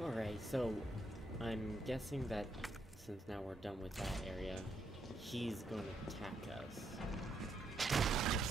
Alright, so I'm guessing that since now we're done with that area, he's going to attack us.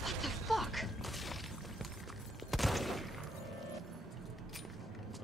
What the fuck?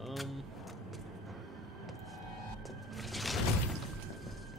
Um.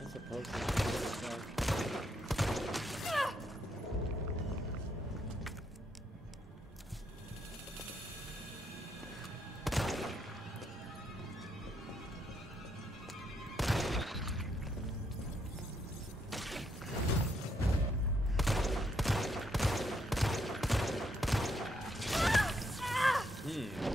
I suppose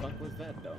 fuck was that though?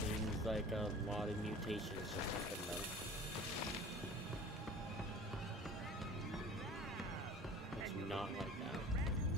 Seems like a lot of mutations just happened though. It's not like that.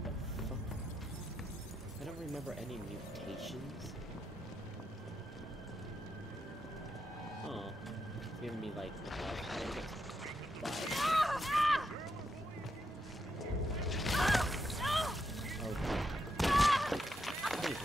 The? I don't remember any mutations. Huh. It's giving me like uh, vibes. Okay. Please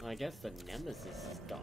no. I guess the nemesis is gone.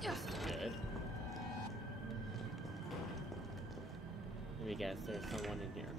That's good. Let me guess, there's someone in here.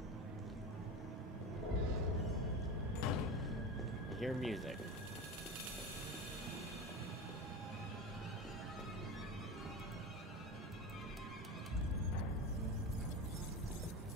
I hear music.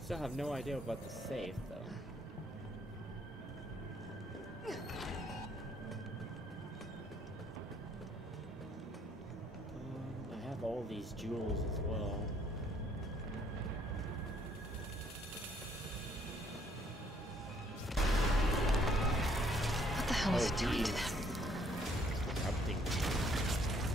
Still have no idea about the safe, though. These jewels as well. What the hell is it he doing to geez. them?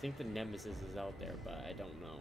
Think the Nemesis is out there, but I don't know.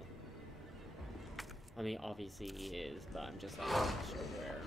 I mean, obviously he is, but I'm just like, not sure where.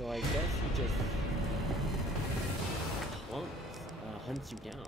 So I guess he just hunts, uh, hunts you down.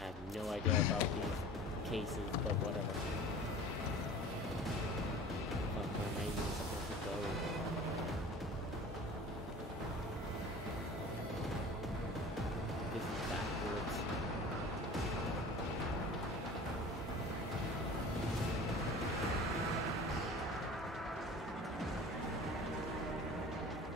I have no idea about these cases, but whatever.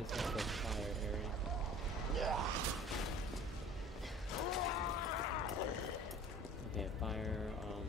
This is the fire area. Okay, fire, um,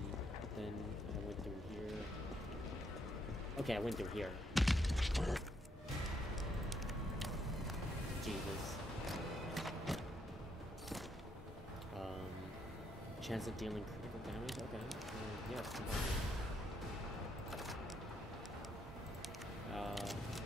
then I went through here. Okay, I went through here. Jesus. Um, chance of dealing critical damage? Okay. Uh, yes. Uh,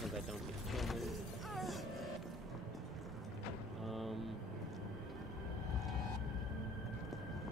because I don't get him. Um,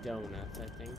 donuts, I think.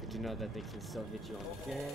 Did you know that they can still hit you on the floor? Okay,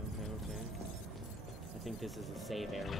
okay, okay. I think this is a save area.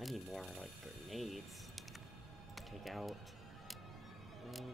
I need more like grenades. Take out. Um,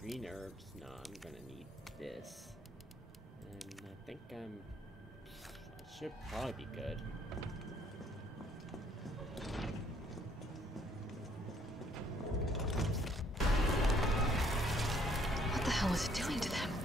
green herbs. Nah, I'm gonna need this. And I think I'm. I should probably be good. What the hell is it doing to them?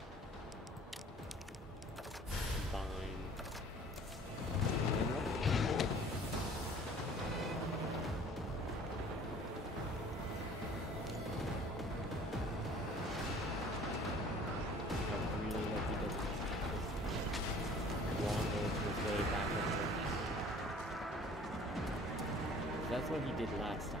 That's what he did last time.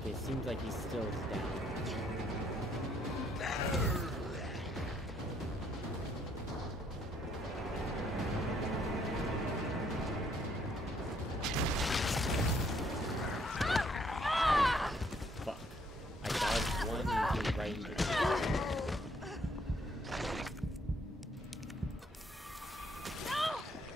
Okay, seems like he's still down.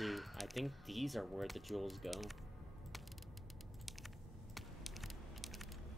Actually, I think these are where the jewels go.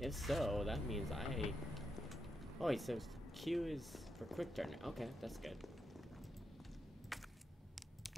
If so, that means I... Oh, wait, so Q is for quick turn. Okay, that's good.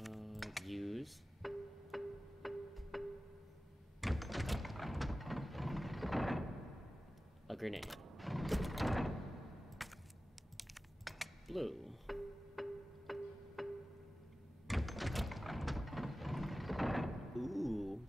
Uh, use. A grenade. Blue. Ooh.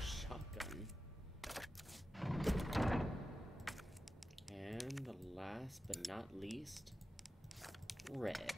Shotgun. And the last but not least, red.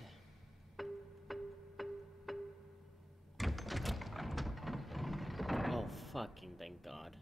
Oh, fucking thank God.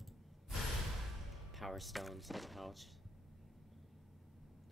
Power stones, head pouch.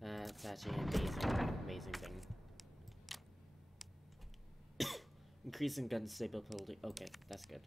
That's actually an amazing, amazing thing. Increasing gun stability. Okay, that's good.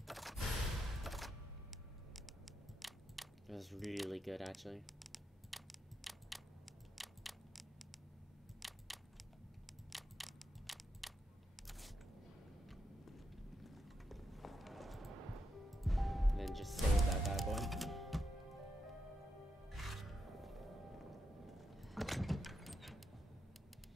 That was really good, actually.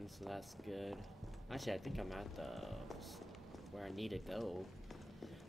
Fine, so that's good. Actually, I think I'm at the where I need to go.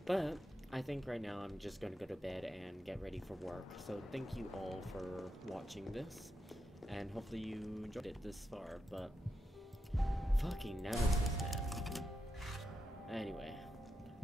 But I think right now I'm just gonna go to bed and get ready for work. So thank you all for watching this, and hopefully you enjoyed it this far. But fucking nemesis, man. Anyway,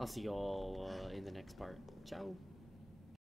I'll see you all uh, in the next part. Ciao.